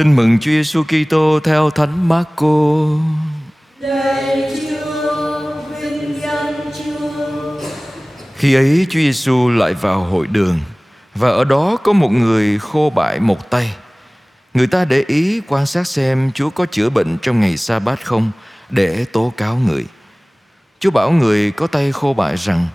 Tin mừng Chúa Giêsu Kitô theo Thánh Marco. Chúa, vinh danh Chúa. Khi ấy Chúa Giêsu lại vào hội đường và ở đó có một người khô bại một tay. Người ta để ý quan sát xem Chúa có chữa bệnh trong ngày sa bát không để tố cáo người. Chúa bảo người có tay khô bại rằng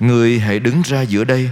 Người hãy đứng ra giữa đây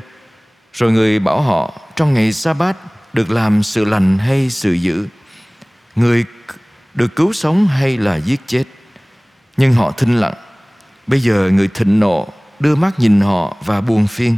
Rồi người bảo họ Trong ngày sa bát được làm sự lành hay sự dữ. Người được cứu sống hay là giết chết. Nhưng họ thinh lặng. Bây giờ người thịnh nộ Đưa mắt nhìn họ và buồn phiên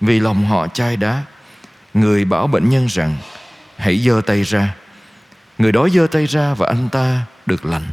Vì lòng họ chai đá. Người bảo bệnh nhân rằng, Hãy giơ tay ra. Người đó giơ tay ra và anh ta được lành.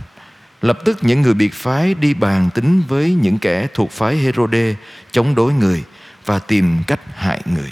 Lập tức những người biệt phái đi bàn tính với những kẻ thuộc phái Herode chống đối người và tìm cách hại người.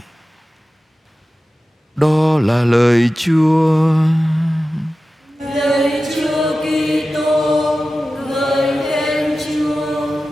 Đó là lời Chúa. Lạy Chúa Kitô, ngợi khen Chúa.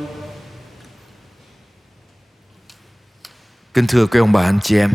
Kính thưa quý ông bà anh chị em,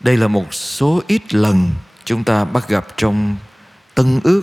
đây là một số ít lần chúng ta bắt gặp trong Tân ước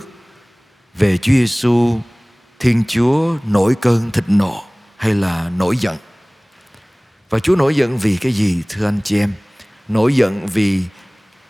về Chúa Giêsu Thiên Chúa nổi cơn thịnh nộ hay là nổi giận. Và Chúa nổi giận vì cái gì thưa anh chị em? Nổi giận vì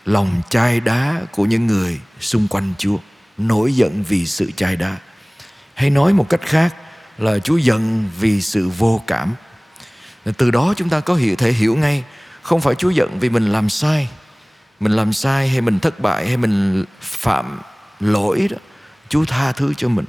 lòng chai đá của những người xung quanh Chúa. Nổi giận vì sự chai đá. Hay nói một cách khác là Chúa giận vì sự vô cảm. Từ đó chúng ta có hiểu, thể hiểu ngay, không phải Chúa giận vì mình làm sai. Mình làm sai hay mình thất bại hay mình phạm lỗi đó. Chúa tha thứ cho mình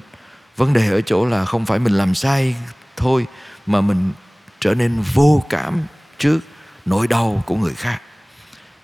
vấn đề ở chỗ là không phải mình làm sai thôi, mà mình trở nên vô cảm trước nỗi đau của người khác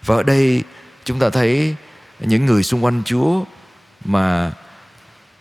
và ở đây chúng ta thấy những người xung quanh chúa mà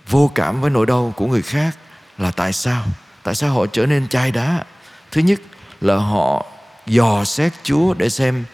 vô cảm với nỗi đau của người khác là tại sao? Tại sao họ trở nên chai đá? Thứ nhất là họ dò xét chúa để xem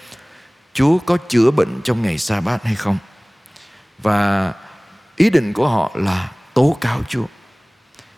chúa có chữa bệnh trong ngày sa bát hay không. Và ý định của họ là tố cáo chúa.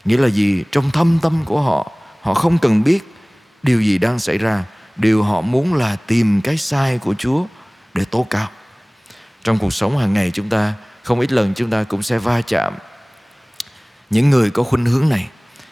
Nghĩa là gì? Trong thâm tâm của họ Họ không cần biết điều gì đang xảy ra. Điều họ muốn là tìm cái sai của Chúa Để tố cáo. Trong cuộc sống hàng ngày chúng ta, Không ít lần chúng ta cũng sẽ va chạm. Những người có khuynh hướng này,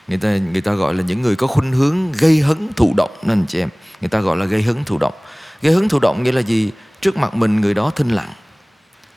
Người ta người ta gọi là những người có khuynh hướng gây hấn thụ động, nên chị em, Người ta gọi là gây hấn thụ động. Gây hấn thụ động nghĩa là gì? Trước mặt mình người đó thinh lặng,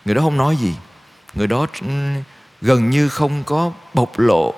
Người đó không nói gì, Người đó ừ, gần như không có bộc lộ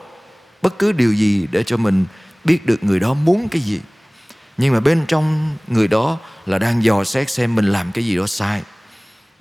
bất cứ điều gì để cho mình biết được người đó muốn cái gì. Nhưng mà bên trong người đó là đang dò xét xem mình làm cái gì đó sai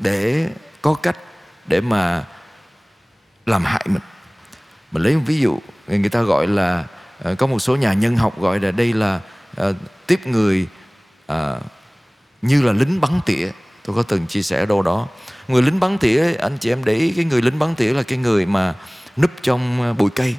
để có cách để mà làm hại mình. Mình lấy một ví dụ người ta gọi là ờ, có một số nhà nhân học gọi là đây là uh, tiếp người uh, như là lính bắn tỉa. Tôi có từng chia sẻ đâu đó. Người lính bắn tỉa anh chị em để ý cái người lính bắn tỉa là cái người mà núp trong bụi cây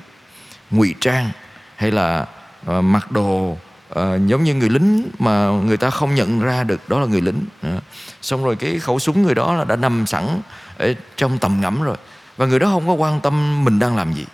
ngụy trang hay là uh, mặc đồ Ờ, giống như người lính mà người ta không nhận ra được đó là người lính. À, xong rồi cái khẩu súng người đó là đã nằm sẵn ở trong tầm ngắm rồi. Và người đó không có quan tâm mình đang làm gì.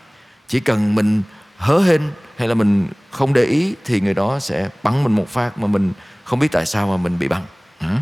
Chỉ cần mình hớ hên hay là mình không để ý thì người đó sẽ bắn mình một phát mà mình không biết tại sao mà mình bị bắn. À,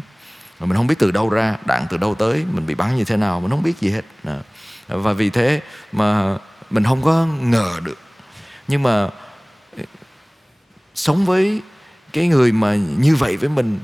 mà mình không biết từ đâu ra đạn từ đâu tới mình bị bắn như thế nào mình không biết gì hết. Và vì thế mà mình không có ngờ được. Nhưng mà sống với cái người mà như vậy với mình,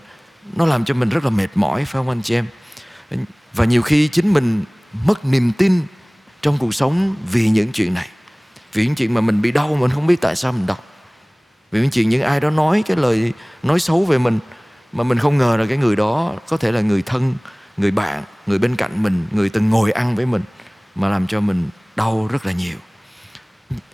nó làm cho mình rất là mệt mỏi, phải không anh chị em? Và nhiều khi chính mình mất niềm tin trong cuộc sống vì những chuyện này, vì những chuyện mà mình bị đau, mình không biết tại sao mình đau, vì những chuyện những ai đó nói cái lời nói xấu về mình mà mình không ngờ là cái người đó có thể là người thân, người bạn, người bên cạnh mình, người từng ngồi ăn với mình mà làm cho mình đau rất là nhiều.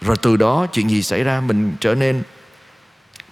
Rồi từ đó chuyện gì xảy ra mình trở nên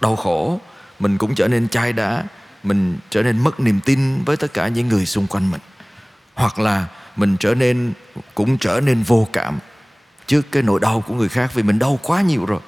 đau khổ. Mình cũng trở nên chai đá mình trở nên mất niềm tin với tất cả những người xung quanh mình. Hoặc là mình trở nên cũng trở nên vô cảm trước cái nỗi đau của người khác vì mình đau quá nhiều rồi.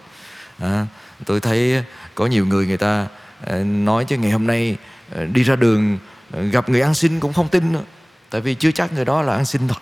À, tôi thấy có nhiều người người ta à, nói chứ ngày hôm nay à, đi ra đường à, gặp người ăn xin cũng không tin nữa. Tại vì chưa chắc người đó là ăn xin thật.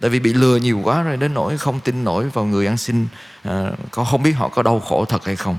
Tại vì bị lừa nhiều quá rồi đến nỗi không tin nổi vào người ăn xin. À, có không biết họ có đau khổ thật hay không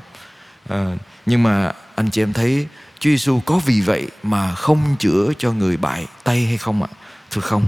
à, nhưng mà anh chị em thấy Chúa Giêsu có vì vậy mà không chữa cho người bại tay hay không ạ thưa không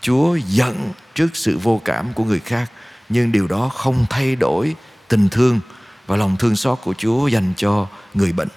Chúa giận trước sự vô cảm của người khác nhưng điều đó không thay đổi tình thương và lòng thương xót của Chúa dành cho người bệnh.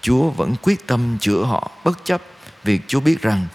Chúa vẫn quyết tâm chữa họ bất chấp việc Chúa biết rằng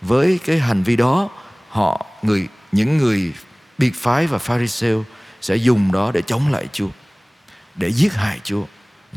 với cái hành vi đó họ người những người biệt phái và pharisêu sẽ dùng đó để chống lại Chúa để giết hại Chúa.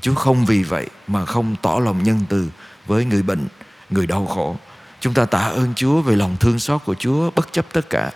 Chúa không vì vậy mà không tỏ lòng nhân từ với người bệnh, người đau khổ. Chúng ta tạ ơn Chúa về lòng thương xót của Chúa bất chấp tất cả.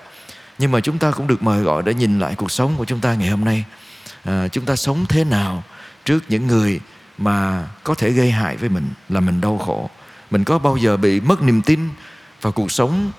Nhưng mà chúng ta cũng được mời gọi để nhìn lại cuộc sống của chúng ta ngày hôm nay. À, chúng ta sống thế nào trước những người mà có thể gây hại với mình là mình đau khổ. Mình có bao giờ bị mất niềm tin vào cuộc sống,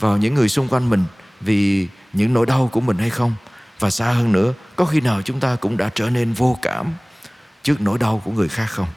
vào những người xung quanh mình vì những nỗi đau của mình hay không? Và xa hơn nữa, có khi nào chúng ta cũng đã trở nên vô cảm trước nỗi đau của người khác không?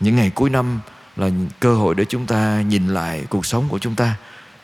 Những ngày cuối năm là cơ hội để chúng ta nhìn lại cuộc sống của chúng ta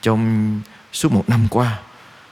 trong suốt một năm qua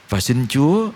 và xin Chúa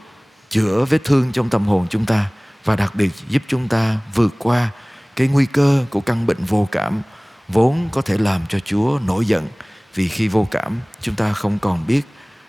chữa vết thương trong tâm hồn chúng ta và đặc biệt giúp chúng ta vượt qua cái nguy cơ của căn bệnh vô cảm vốn có thể làm cho Chúa nổi giận vì khi vô cảm, chúng ta không còn biết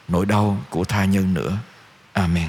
nỗi đau của tha nhân nữa. Amen.